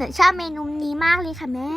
หนูชอบเมนูนี้มากเลยค่ะแม่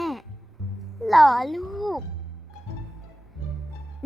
หรอลูก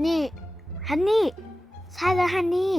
นี่ฮันนี่ ใช่แล้วฮันนี่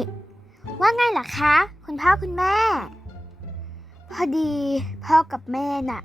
ว่าไงล่ะคะ คุณพ่อคุณแม่ พอดีพ่อกับแม่น่ะ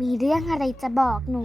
มีเรื่องอะไรจะบอกหนู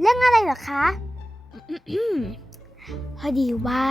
เรื่องอะไรเหรอคะ พอดีว่า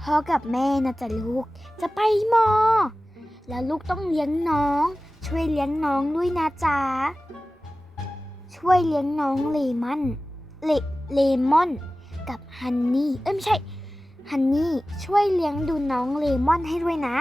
พ่อกับแม่น่ะจะลูกจะไปมอ แล้วลูกต้องเลี้ยงน้อง ช่วยเลี้ยงน้องด้วยนะจ๊ะ ช่วยเลี้ยงน้องเลมอนเลเลมอน กับฮันนี่เอ้ยไม่ใช่ฮันนี่ช่วยเลี้ยงดูน้องเลมอนให้ด้วยนะ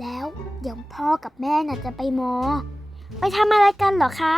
แล้วเดี๋ยวพ่อกับแม่น่ะจะไปมอ ไปทำอะไรกันเหรอคะ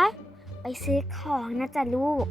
ไปซื้อของนะจ๊ะลูก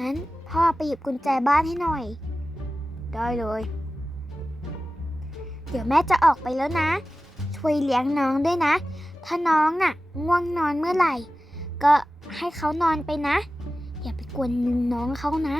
นั้นพ่อไปหยิบกุญแจบ้านให้หน่อย ได้เลย เดี๋ยวแม่จะออกไปแล้วนะ ช่วยเลี้ยงน้องด้วยนะ ถ้าน้องน่ะง่วงนอนเมื่อไหร่ ก็ ให้เขานอนไปนะ อย่าไปกวนน้องเขานะ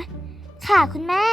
ค่ะคุณแม่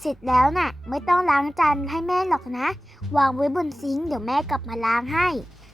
เสร็จแล้วน่ะ ไม่ต้องล้างจานให้แม่หรอกนะ วางไว้บนซิงค์เดี๋ยวแม่กลับมาล้างให้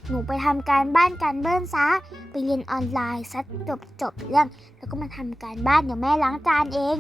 หนูไปทำการบ้านการเบิ้ลซะ ไปเรียนออนไลน์ซัดจบจบเรื่อง แล้วก็มาทำการบ้านเดี๋ยวแม่ล้างจานเอง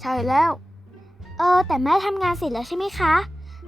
ใช่แล้ว เออ แต่แม่ทำงานเสร็จแล้วใช่ไหมคะ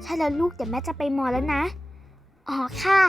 ใช่แล้วลูกเดี๋ยวแม่จะไปมอแล้วนะ อ๋อค่ะ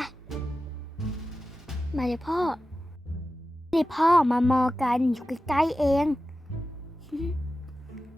มาเลยพ่อ นี่พ่อมามอกันอยู่ใกล้ๆเอง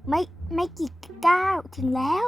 ไม่ไม่กี่ก้าวถึงแล้ว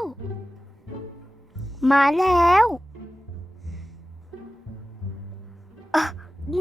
มาแล้วเออ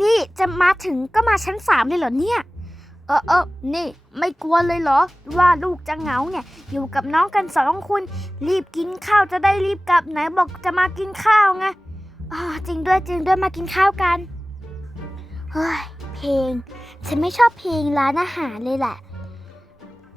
นี่จะมาถึงก็มาชั้นสามเลยเหรอเนี่ย เออเออนี่ ไม่กลัวเลยเหรอ ว่าลูกจะเหงาเนี่ย อยู่กับน้องกันสองคน รีบกินข้าวจะได้รีบกลับไหนบอกจะมากินข้าวไงอ๋อจริงด้วยจริงด้วยมากินข้าวกัน เฮ้ย เพลง ฉันไม่ชอบเพลงร้านอาหารเลยแหละ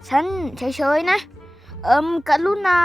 ฉันเฉยๆนะ เอิมกรุณา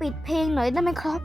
ปิดเพลงหน่อยได้ไหมครับ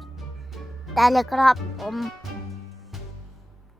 ได้เลยครับผม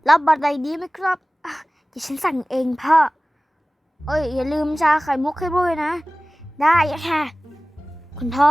รับบัตรใดดีไหมครับอะเดี๋ยวฉันสั่งเองพ่อ เอ้ยอย่าลืมชาไข่มุกให้ด้วยนะ ได้ค่ะ คุณพ่อ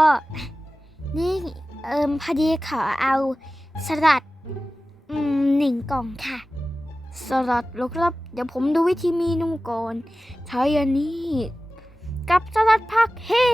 นี่เอิมพอดีขอเอาสลัด อืมหนึ่งกล่องค่ะ สลัดหรอครับ เดี๋ยวผมดูวิธีมีนูก่อนใช้อันนี้กับสลัดผักเฮ้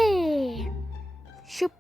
ชุบ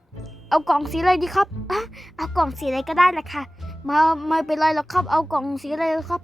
เอากล่องสีอะไรดีครับอะเอากล่องสีอะไรก็ได้แหละค่ะ มาไม่เป็นไรหรอกครับเอากล่องสีอะไรครับ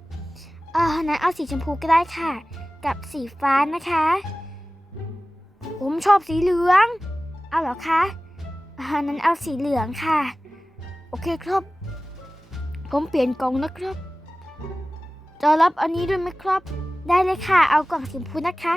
อ่าไหนเอาสีชมพูก็ได้ค่ะ กับสีฟ้านะคะ ผมชอบสีเหลืองเอาเหรอคะอ่านั้นเอาสีเหลืองค่ะ โอเคครับ ผมเปลี่ยนกล่องนะครับ จะรับอันนี้ด้วยไหมครับ ได้เลยค่ะ เอากล่องสีชมพูนะคะ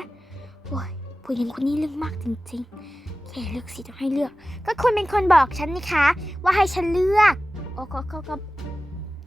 โอ้ยผู้หญิงคนนี้เรื่องมากจริงๆแค่เลือกสีต้องให้เลือก ก็คุณเป็นคนบอกฉันนี่คะ ว่าให้ฉันเลือก โอ้ก็ก็ก็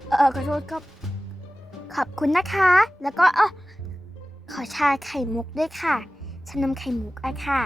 เออขอโทษครับขอบคุณนะคะ แล้วก็เออขอชาไข่มุกด้วยค่ะชานมไข่มุกอะค่ะ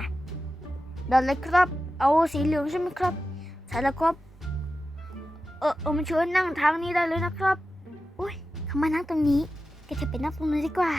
ได้เลยครับ เอาสีเหลืองใช่ไหมครับใช่แล้วครับเออเออมาช่วยนั่งทางนี้ได้เลยนะครับ อุ้ยเขามานั่งตรงนี้ ก็จะไปนั่งตรงนี้นดีกว่า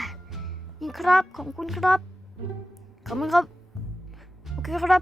นี่ครับขอบคุณครับ ขอบคุณครับ โอเคครับ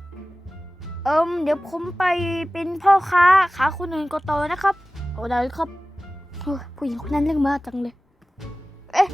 เอิมเดี๋ยวผมไปเป็นพ่อค้าขาคนอื่นก็ต่อนะครับโอ้ได้ครับผู้หญิงคนนั้นเรื่องมากจังเลย เอ๊ะ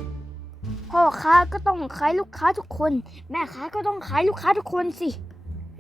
พ่อค้าก็ต้องขายลูกค้าทุกคน แม่ค้าก็ต้องขายลูกค้าทุกคนสิ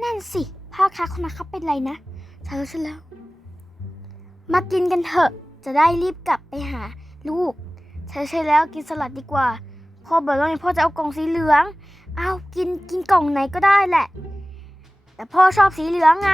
นั่นสิ พ่อค้าคนนั้นเขาเป็นไรนะใช่แล้วใช่แล้ว มากินกันเถอะ จะได้รีบกลับไปหาลูก ใช่ใช่แล้วกินสลัดดีกว่า พ่อบอกว่าพ่อจะเอากล่องสีเหลือง เอากินกินกล่องไหนก็ได้แหละ แต่พ่อชอบสีเหลืองไง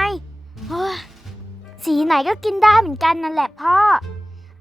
สีไหนก็กินได้เหมือนกันนั่นแหละพ่อ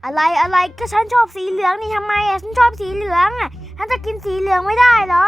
อะไรอะไรก็ฉันชอบสีเหลืองนี่ทำไมอะฉันชอบสีเหลืองอะฉันจะกินสีเหลืองไม่ได้เหรอ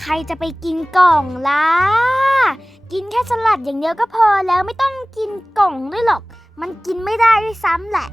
ใครจะไปกินกล่องล่ะกินแค่สลัดอย่างเดียวก็พอแล้วไม่ต้องกินกล่องด้วยหรอก มันกินไม่ได้ด้วยซ้ำแหละ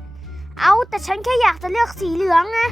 เอาแต่ฉันแค่อยากจะเลือกสีเหลืองนะ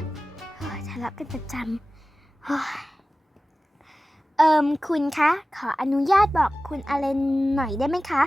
ะเลาะกันประจำเอิมคุณคะ ขออนุญาตบอกคุณอะไรหน่อยได้ไหมคะ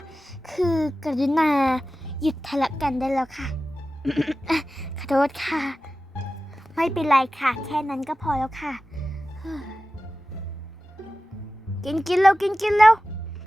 คือกรุณาหยุดทะเลาะกันได้แล้วค่ะ ขอโทษค่ะ ไม่เป็นไรค่ะ แค่นั้นก็พอแล้วค่ะ กินกินแล้วกินกินแล้ว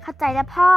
เข้าใจแล้วพ่อ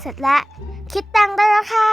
เสร็จแล้ว คิดตังค์ได้แล้วค่ะ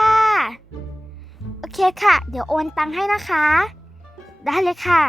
โอเคค่ะ เดี๋ยวโอนตังค์ให้นะคะ ได้เลยค่ะ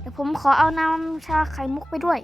เดี๋ยวผมขอเอาน้ำชาไข่มุกไปด้วย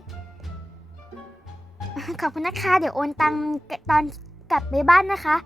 ขอบคุณนะคะ เดี๋ยวโอนตังตอนกลับไปบ้านนะคะ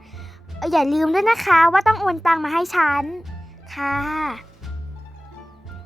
อย่าลืมด้วยนะคะว่าต้องโอนตังมาให้ฉัน ค่ะ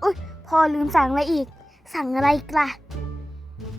อุ้ยพอลืมสั่งอะไรอีก สั่งอะไรอีกล่ะ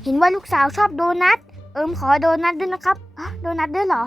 เห็นว่าลูกสาวชอบโดนัท เอิมขอโดนัทด้วยนะครับอะโดนัทด้วยเหรอ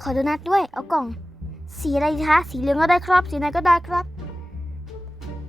ขอโดนัทด้วย เอากล่อง สีอะไรคะ สีเหลืองก็ได้ครับ สีไหนก็ได้ครับ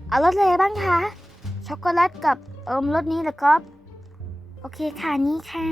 เอารสอะไรบ้างคะ ช็อกโกแลตกับเอิมรสนี้เหรอครับโอเคค่ะนี่ค่ะ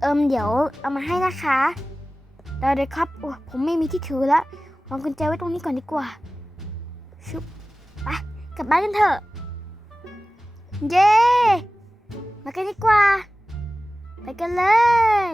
เอิมเดี๋ยวเอามาให้นะคะได้เลยครับโอ้ผมไม่มีที่ถือละวางกุญแจไว้ตรงนี้ก่อนดีกว่า ชุบไปกลับบ้านกันเถอะ เย้ มากันดีกว่า ไปกันเลย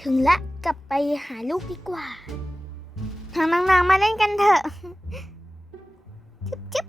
ถึงละกลับไปหาลูกดีกว่า ทางนางๆมาเล่นกันเถอะจิ๊บจิ๊บ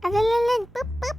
อะเล่นเล่นเล่นปึ๊บปึ๊บ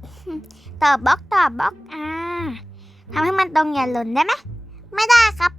ต่อบล็อกต่อบล็อกอ่าทำให้มันตรงอย่าหล่นได้ไหมไม่ได้ครับ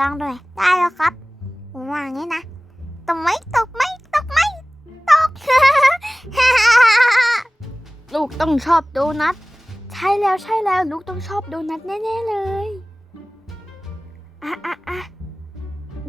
ลองดูได้แล้วครับผมวางอย่างนี้นะตกไหมตกไหมตกไหมตกลูกต้องชอบโดนัทใช่แล้วใช่แล้วลูกต้องชอบโดนัทแน่ๆเลย อะอะอะ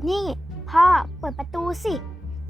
นี่ พ่อเปิดประตูสิ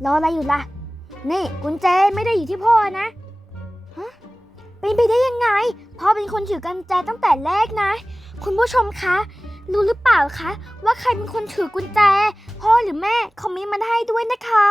รออะไรอยู่ล่ะ นี่กุญแจไม่ได้อยู่ที่พ่อนะฮะเป็นไปได้ยังไง พ่อเป็นคนถือกุญแจตั้งแต่แรกนะ คุณผู้ชมคะ รู้หรือเปล่าคะ ว่าใครเป็นคนถือกุญแจ พ่อหรือแม่คอมเมนต์มาให้ด้วยนะคะ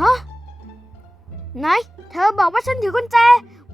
ฮะไหนเธอบอกว่าฉันถือกุญแจ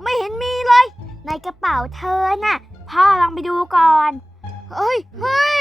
ไม่เห็นมีเลย ในกระเป๋าเธอน่ะ พ่อลองไปดูก่อน เฮ้ยเฮ้ย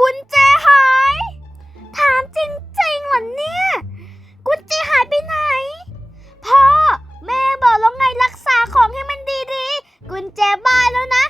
กุญแจหาย ถามจริงๆเหรอเนี่ย กุญแจหายไปไหน พ่อ แม่บอกแล้วไงรักษาของให้มันดีๆ กุญแจบ้านแล้วนะ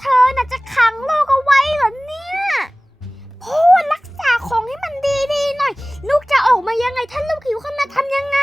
เธอน่ะจะขังลูกเอาไว้เหรอเนี่ย พ่อรักษาของให้มันดีๆหน่อย ลูกจะออกมายังไงถ้าลูกหิวขึ้นมาทำยังไง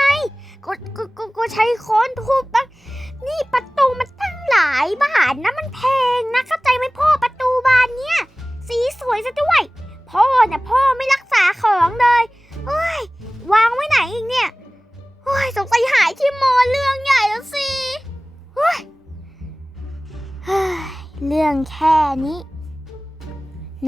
ก็ก็ก็ก็ใช้ค้อนทุบบ้า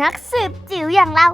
นักสืบจิ๋วอย่างเรา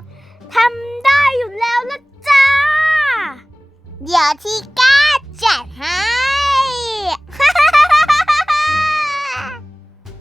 ทำได้อยู่แล้วละจ้า เดี๋ยวที่ก้าจัดให้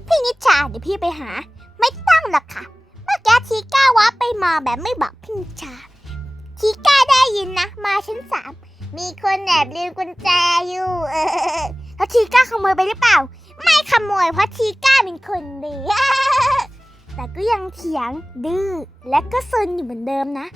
พี่นิชาเดี๋ยวพี่ไปหา ไม่ต้องหรอกค่ะ เมื่อกี้ทีก้าว่าไปมาแบบไม่บอกพี่นิชา ทีก้าได้ยินนะ มาชั้นสามมีคนแอบลืมกุญแจอยู่ เออแล้วทีก้าขโมยไปหรือเปล่า ไม่ขโมยเพราะทีก้าเป็นคนดี แต่ก็ยังเถียงดื้อและก็ซนอยู่เหมือนเดิมนะ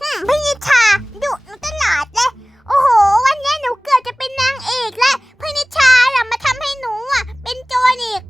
ฮึมพี่นิชาดุหนูตลอดเลย โอ้โห วันนี้หนูเกือบจะเป็นนางเอกแล้วพี่นิชาล่ะมาทำให้หนูอะ เป็นโจรอีก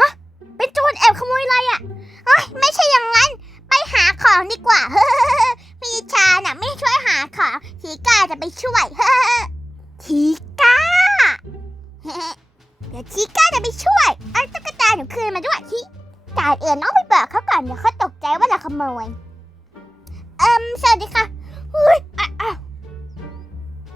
ฮะเป็นโจรแอบขโมยอะไรอะเฮ้ยไม่ใช่อย่างนั้น ไปหาของดีกว่าพี่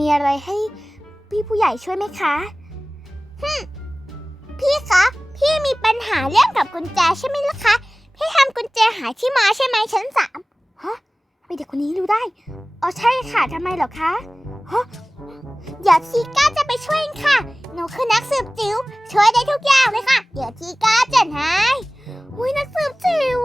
มีอะไรให้พี่ผู้ใหญ่ช่วยไหมคะฮึพี่คะ พี่มีปัญหาเรื่องกับกุญแจใช่ไหมล่ะคะ พี่ทำกุญแจหายที่มาใช่ไหมชั้นสามฮะไปเด็กคนนี้รู้ได้ อ๋อใช่ค่ะทำไมเหรอคะฮะเดี๋ยวทีก้าจะไปช่วยค่ะ หนูคือนักสืบจิ๋วช่วยได้ทุกอย่างเลยค่ะ เดี๋ยวทีก้าจัดให้อุ้ยนักสืบจิ๋ว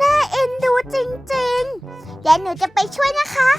น่าเอ็นดูจริงๆเดี๋ยวหนูจะไปช่วยนะคะ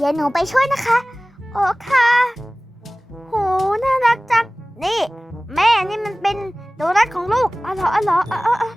เดี๋ยวหนูไปช่วยนะคะ โอ้ค่ะโหน่ารักจัง นี่ แม่นี่มันเป็นโดนัทของลูกอ๋อเหรออ๋อเหรออ๋ออ๋อ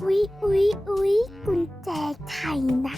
อุ้ยอุ๊ยอุ๊ยกุญแจไข่นะ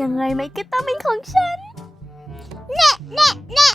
ยังไงไหมก็ต้องเป็นของฉันแน่แน่แน่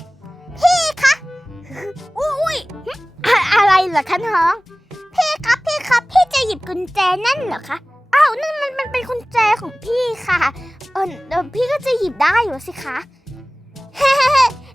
พี่คะอุ้ยอะอะไรเหรอคะน้อง พี่ครับพี่ครับพี่จะหยิบกุญแจนั่นเหรอคะานั่นมันมันเป็นกุญแจของพี่ค่ะ เออเดี๋ยวพี่ก็จะหยิบได้อยู่สิคะ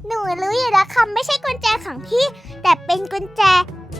หนูรู้อยู่แล้วค่ะไม่ใช่กุญแจของพี่ แต่เป็นกุญแจ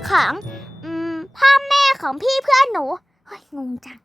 ของอืมพ่อแม่ของพี่เพื่อนหนูเฮ้ยงงจัง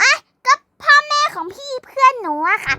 อะก็พ่อแม่ของพี่เพื่อนหนูอะค่ะ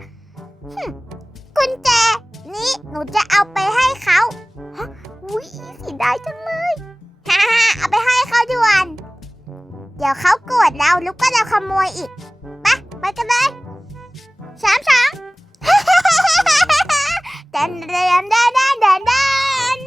กุญแจนี้หนูจะเอาไปให้เขาฮะอุ้ยสียดายจังเลยฮ่าฮ่าเอาไปให้เขาด่วน เดี๋ยวเขาโกรธเราล้วก็เราขโมยอีกไปไปกันเลยสามสองเดินเดินเดินเดินเดนเดน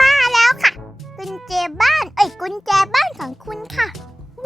มาแล้วค่ะ กุญแจบ้านเอ้ยกุญแจบ้านของคุณค่ะ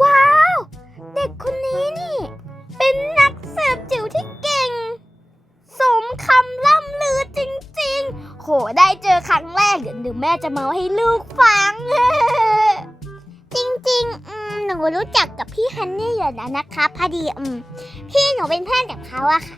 ว้าว เด็กคนนี้นี่ เป็นนักสืบจิ๋วที่เก่ง สมคำล่ำลือจริงๆ โหได้เจอครั้งแรกเดี๋ยวแม่จะเมาให้ลูก รู้จักกับพี่ฮันนี่อยู่แล้วนะคะ พอดีอืมพี่หนูเป็นเพื่อนกับเขาอะค่ะ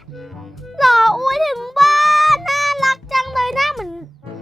หล่ออุ้ยถึงบ้านน่ารักจังเลยหน้าเหมือน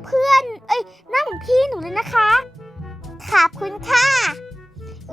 เพื่อน เอ้ยหน้าเหมือนพี่หนูเลยนะคะ ขอบคุณค่ะ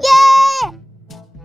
เย้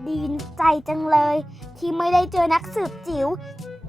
ดีใจจังเลย ที่ไม่ได้เจอนักสืบจิ๋ว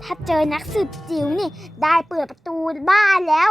ถ้าเจอนักสืบจิ๋วนี่ ได้เปิดประตูบ้านแล้ว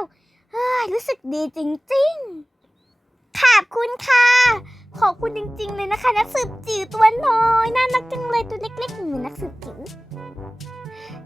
เฮ้ยรู้สึกดีจริงๆ ขอบคุณค่ะ ขอบคุณจริง ๆ เลยนะคะ นักสืบจิ๋วตัวน้อยน่ารักจังเลยตัวเล็กๆเหมือนนักสืบจิ๋ว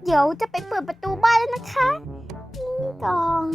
เดี๋ยวจะไปเปิดประตูบ้านแล้วนะคะนี่กล่อง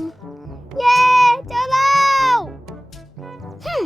เย้เจอแล้วฮึม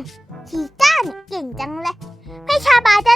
ทีก้าเนี่ยเก่งจังเลยให้ชาบาได้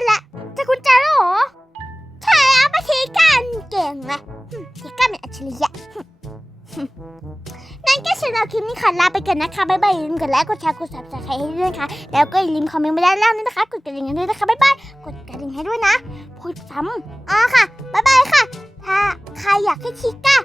รับคลิปนี้ขอลาไปก่อนนะคะบ๊ายบายอย่าลืมกดไลค์กดแชร์กด subscribe ให้ด้วยนะคะแล้วก็อย่าลืมคอมเมนต์มาด้านล่างด้วยนะคะ กดกระดิ่งให้ด้วยนะคะบ๊ายบายกดกระดิ่งให้ด้วยนะพูดซ้ำอ๋อค่ะบ๊ายบายค่ะ ถ้าใครอยากให้ชิก้า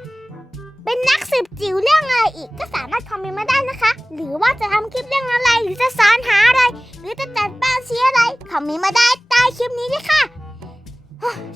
เป็นนักสืบจิ๋วเรื่องอะไรอีกก็สามารถคอมเมนต์มาได้นะคะ หรือว่าจะทำคลิปเรื่องอะไร หรือจะสอนหาอะไร หรือจะจัดบ้านเชียอะไรคอมเมนต์มาได้ใต้คลิปนี้เลยค่ะ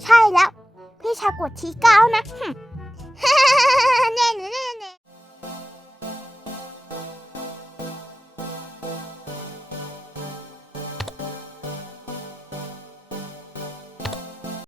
ใช่แล้ว พี่ชากดชีก้าแล้วนะหึแน่